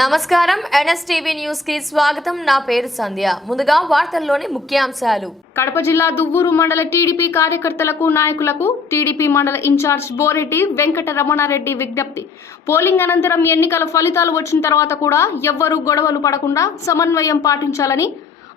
నమస్కారం. ఎన్ఎస్టీవీ న్యూస్కి స్వాగతం. నా పేరు సంధ్య. ముందుగా వార్తల్లోని ముఖ్యాంశాలు. కడప జిల్లా దువ్వూరు మండల టీడీపీ కార్యకర్తలకు నాయకులకు టీడీపీ మండల ఇన్ఛార్జ్ బోరెడ్డి వెంకట రమణారెడ్డి విజ్ఞప్తి. పోలింగ్ అనంతరం ఎన్నికల ఫలితాలు వచ్చిన తర్వాత కూడా ఎవ్వరూ గొడవలు పడకుండా సమన్వయం పాటించాలని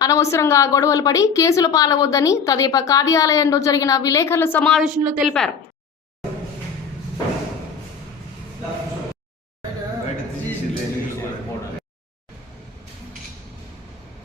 అనవసరంగా గొడవలు పడి కేసులు పాలవద్దని తదేప కార్యాలయంలో జరిగిన విలేకరుల సమావేశంలో తెలిపారు.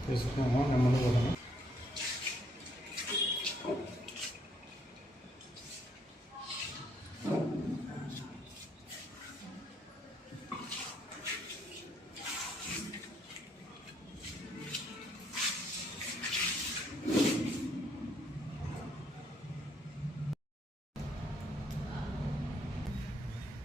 తీసుకున్నామా నెమ్మది కూడా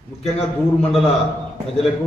ముఖ్యంగా దూరు మండల ప్రజలకు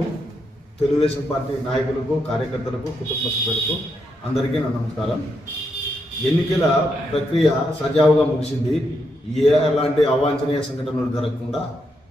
తెలుగుదేశం పార్టీ నాయకులకు కార్యకర్తలకు కుటుంబ సభ్యులకు అందరికీ నా నమస్కారం. ఎన్నికల ప్రక్రియ సజావుగా ముగిసింది. ఏ ఎలాంటి అవాంఛనీయ సంఘటనలు జరగకుండా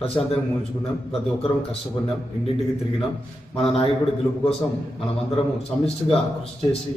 ప్రశాంతంగా ముగించుకున్నాం. ప్రతి ఒక్కరం కష్టపడినాం. ఇంటింటికి తిరిగినాం. మన నాయకుడి గెలుపు కోసం మనమందరము సమిష్టిగా కృషి చేసి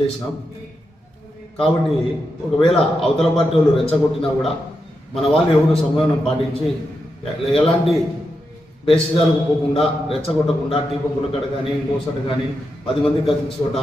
చేసినాం. కాబట్టి ఒకవేళ అవతల పార్టీ వాళ్ళు రెచ్చగొట్టినా కూడా మన వాళ్ళు ఎవరు సంయమనం పాటించి ఎలాంటి బేసిజాలకు పోకుండా రెచ్చగొట్టకుండా టీ పంపుల కాడ కానీ ఇంకోసారి కానీ పది మంది కలిసిన చోట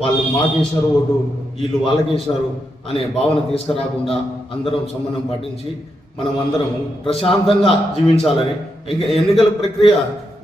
వాళ్ళు మాకేసారు ఓటు వీళ్ళు వాళ్ళకేసినారు అనే భావన తీసుకురాకుండా అందరం సంబంధం పాటించి మనం అందరం ప్రశాంతంగా జీవించాలని ఇంకా ఎన్నికల ప్రక్రియ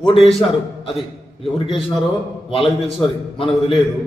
ఓటు వేసినారు. అది ఎవరికి వేసినారో వాళ్ళకి తెలుసు అది మనకు తెలియదు.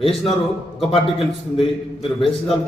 వేసినారు ఒక పార్టీ గెలుస్తుంది. మీరు బేసిదాలు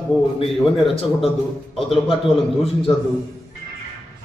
ఎవరిని రెచ్చగొట్టద్దు అవతల పార్టీ వాళ్ళని దూషించద్దు.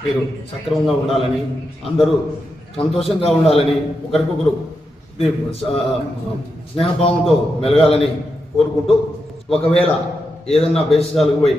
మీరు సక్రమంగా ఉండాలని అందరూ సంతోషంగా ఉండాలని ఒకరికొకరు స్నేహభావంతో మెలగాలని కోరుకుంటూ ఒకవేళ ఏదన్నా బేసిదాలకు పోయి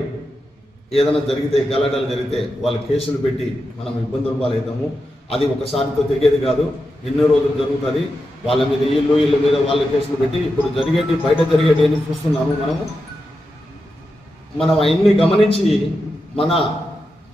ఏదైనా జరిగితే గలాటాలు జరిగితే వాళ్ళ కేసులు పెట్టి మనం ఇబ్బందులు పాలవుతాము. అది ఒకసారితో తిరిగేది కాదు. ఎన్నో రోజులు జరుగుతుంది. వాళ్ళ మీద ఇల్లు ఇళ్ళ మీద వాళ్ళ కేసులు పెట్టి ఇప్పుడు జరిగేటి బయట జరిగేటి అని చూస్తున్నాము మనము. మనం అవన్నీ గమనించి మన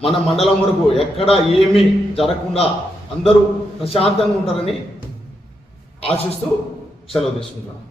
మన మండలం వరకు ఎక్కడ ఏమీ జరగకుండా అందరూ ప్రశాంతంగా ఉంటారని ఆశిస్తూ సెలవు తీసుకుంటున్నాను